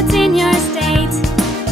what's in your state.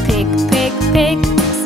Pick, pick, pick.